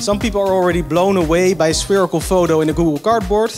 Some people are already blown away by a spherical photo in a Google Cardboard.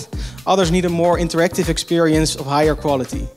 Others need a more interactive experience of higher quality.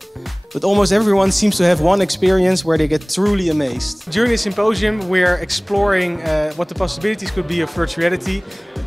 But almost everyone seems to have one experience where they get truly amazed. During this symposium, we're exploring uh, what the possibilities could be of virtual reality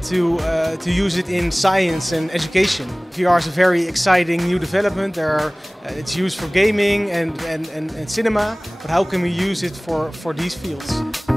to, uh, to use it in science and education. VR is a very exciting new development. There are, uh, it's used for gaming and, and, and, and cinema, but how can we use it for, for these fields?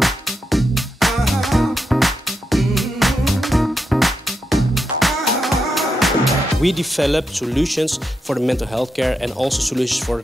We develop solutions for the mental health care and also solutions for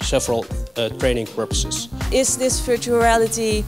several uh, training purposes. Is this virtual reality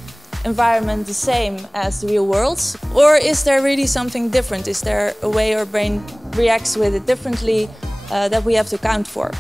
environment the same as the real world? Or is there really something different? Is there a way our brain reacts with it differently uh, that we have to account for?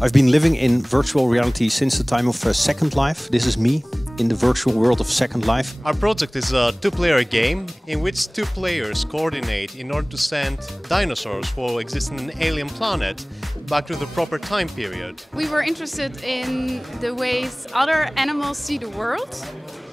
I've been living in virtual reality since the time of uh, Second Life. This is me in the virtual world of Second Life. Our project is a two-player game in which two players coordinate in order to send dinosaurs who exist on an alien planet back to the proper time period. We were interested in the ways other animals see the world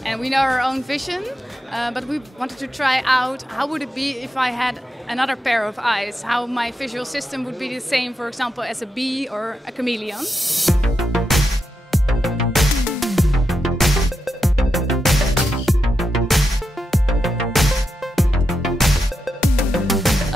and we know our own vision uh, but we wanted to try out how would it be if I had another pair of eyes, how my visual system would be the same for example as a bee or a chameleon.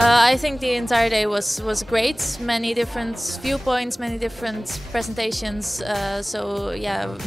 I think the entire day was, was great. Many different viewpoints, many different presentations. Uh, so yeah,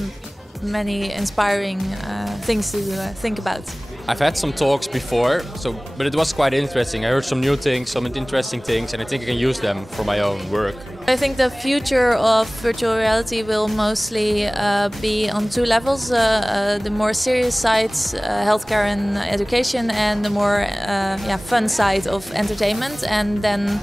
many inspiring uh, things to uh, think about. I've had some talks before, so but it was quite interesting. I heard some new things, some interesting things, and I think I can use them for my own work. I think the future of virtual reality will mostly uh, be on two levels: uh, uh, the more serious side, uh, healthcare and education, and the more yeah, fun side of entertainment. And then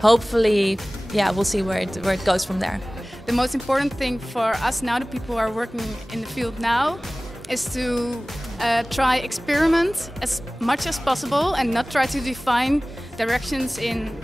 hopefully, yeah, we'll see where it where it goes from there. The most important thing for us now, the people who are working in the field now, is to uh, try experiment as much as possible and not try to define directions in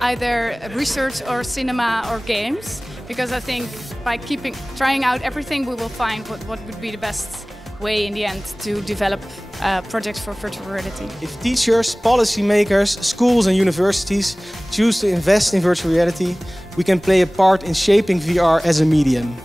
either research or cinema or games because I think by keeping trying out everything we will find what, what would be the best way in the end to develop uh, projects for virtual reality. If teachers, policymakers, schools and universities choose to invest in virtual reality, we can play a part in shaping VR as a medium.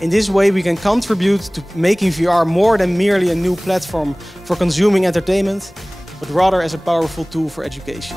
In this way we can contribute to making VR more than merely a new platform for consuming entertainment, but rather as a powerful tool for education.